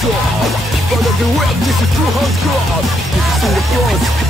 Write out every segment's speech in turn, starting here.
song But I do this is true hardcore. This is sing the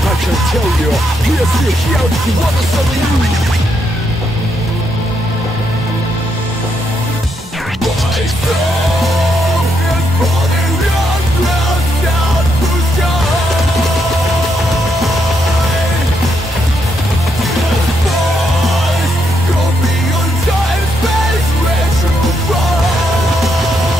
I can tell you. We are still here, you wanna something new